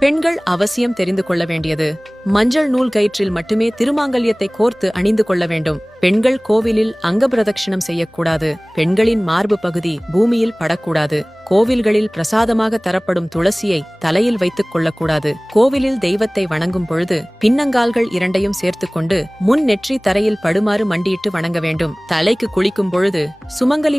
பெண்கள் அவசியம் தெரிந்து கொள்ள வேண்டியது. மஞ்சள் நூல் கயிற்றில் மட்டுமே திருமாங்கல்யத்தை கோர்த்து அணிந்து கொள்ள வேண்டும். பெண்கள் கோவிலில் அங்க பிரதட்சிணம் செய்யக்கூடாது. பெண்களின் மார்பு பகுதி பூமியில் படக்கூடாது. கோவில்களில் பிரசாதமாக தரப்படும் துளசியை தலையில் வைத்துக் கொள்ளக்கூடாது. கோவிலில் தெய்வத்தை வணங்கும் பொழுது பின்னங்கால்கள் இரண்டையும் சேர்த்துக்கொண்டு முன் நெற்றி தரையில் படுமாறு மண்டியிட்டு வணங்க வேண்டும். தலைக்கு குளிக்கும் பொழுது சுமங்கலி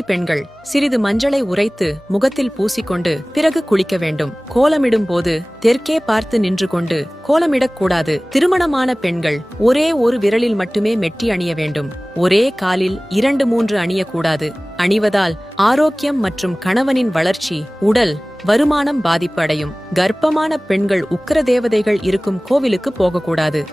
பெண்கள் சிறிது மஞ்சளை உரைத்து முகத்தில் பூசிக்கொண்டு பிறகு குளிக்க வேண்டும். கோலமிடும் போது தெற்கே பார்த்து நின்று கொண்டு கோலமிடக்கூடாது. திருமணமான பெண்கள் ஒரே ஒரு விரலில் மட்டுமே மெட்டி அணிய வேண்டும். ஒரே காலில் இரண்டு மூன்று அணியக்கூடாது. அணிவதால் ஆரோக்கியம் மற்றும் கணவனின் வளர்ச்சி உடல் வருமானம் பாதிப்படையும் கர்ப்பமான பெண்கள் உக்கிர தேவதைகள் இருக்கும் கோவிலுக்கு போகக்கூடாது.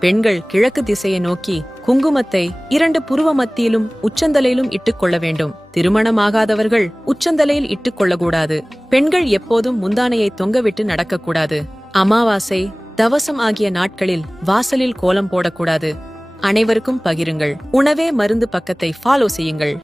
பெண்கள் கிழக்கு திசையை நோக்கி குங்குமத்தை இரண்டு புருவ மத்தியிலும் உச்சந்தலையிலும் இட்டுக் கொள்ள வேண்டும். திருமணமாகாதவர்கள் உச்சந்தலையில் இட்டுக் கொள்ளக்கூடாது. பெண்கள் எப்போதும் முந்தானையை தொங்கவிட்டு நடக்கக்கூடாது. அமாவாசை தவசம் ஆகிய நாட்களில் வாசலில் கோலம் போடக்கூடாது. அனைவருக்கும் பகிருங்கள். உணவே மருந்து பக்கத்தை ஃபாலோ செய்யுங்கள்.